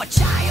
of a child.